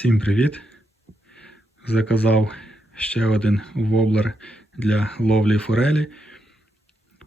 Всім привіт! Заказав ще один воблер для ловлі форелі.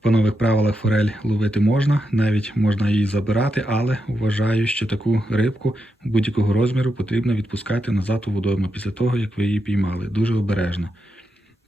По нових правилах форель ловити можна, навіть можна її забирати, але вважаю, що таку рибку будь-якого розміру потрібно відпускати назад у водойму після того, як ви її піймали. Дуже обережно.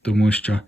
Тому що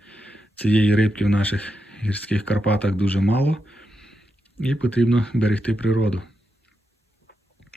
цієї рибки в наших гірських Карпатах дуже мало і потрібно берегти природу.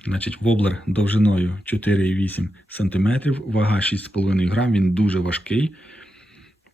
Значить, воблер довжиною 4,8 см, вага 6,5 грам, він дуже важкий,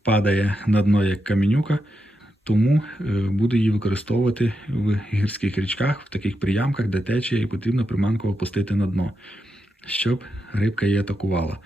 падає на дно як камінюка, тому е, буду її використовувати в гірських річках, в таких приямках, де течія, і потрібно приманку опустити на дно, щоб рибка її атакувала.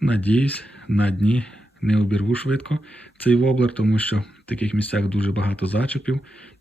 Надіюсь, на дні не обірву швидко цей воблер, тому що в таких місцях дуже багато зачепів.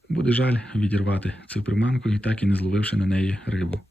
Буде жаль відірвати цю приманку і так і не зловивши на неї рибу.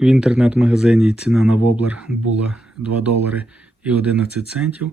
В інтернет-магазині ціна на воблер була 2 долари і 11 центів,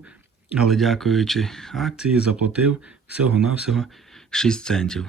але дякуючи акції заплатив всього-навсього 6 центів.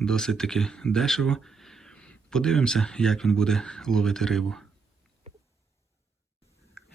Досить таки дешево. Подивимося, як він буде ловити рибу.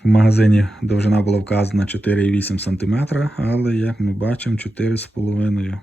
В магазині довжина була вказана 4,8 см, але як ми бачимо 4,5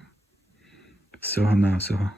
всього-навсього.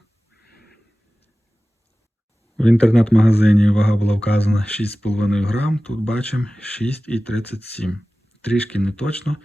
В інтернет-магазині вага була вказана 6,5 грам, тут бачимо 6,37. Трішки не точно,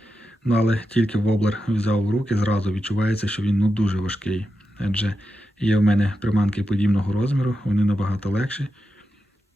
ну але тільки воблер взяв в руки, зразу відчувається, що він ну дуже важкий. Адже є в мене приманки подібного розміру, вони набагато легші.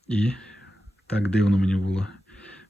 І так дивно мені було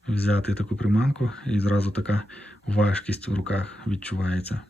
взяти таку приманку, і зразу така важкість в руках відчувається.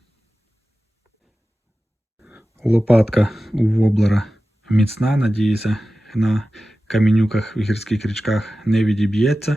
Лопатка у воблера міцна, надіюся, на камінюках в гірських річках не відіб'ється.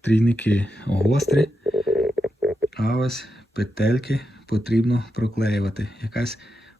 Трійники гострі. А ось петельки потрібно проклеювати. Якась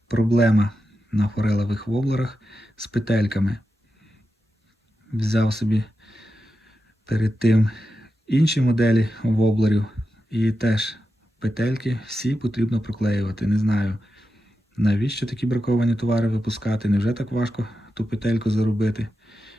проблема на форелевих воблерах з петельками. Взяв собі перед тим інші моделі воблерів. І теж петельки всі потрібно проклеювати. Не знаю, навіщо такі браковані товари випускати. Невже так важко ту петельку заробити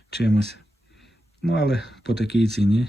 чимось. Ну, але по такій ціні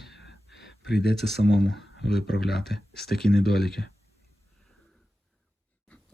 прийдеться самому виправляти з такі недоліки.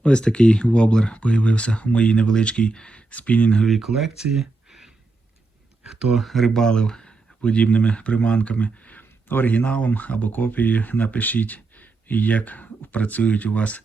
Ось такий воблер появився у моїй невеличкій спінінговій колекції. Хто рибалив подібними приманками оригіналом або копією, напишіть, як працюють у вас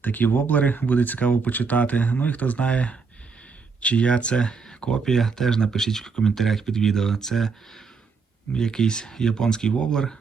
такі воблери, буде цікаво почитати. Ну і хто знає, чия це копія, теж напишіть в коментарях під відео. Це якийсь японський воблер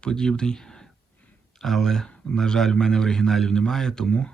подібний. Але, на жаль, в мене оригіналів немає, тому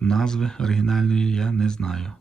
назви оригінальної я не знаю.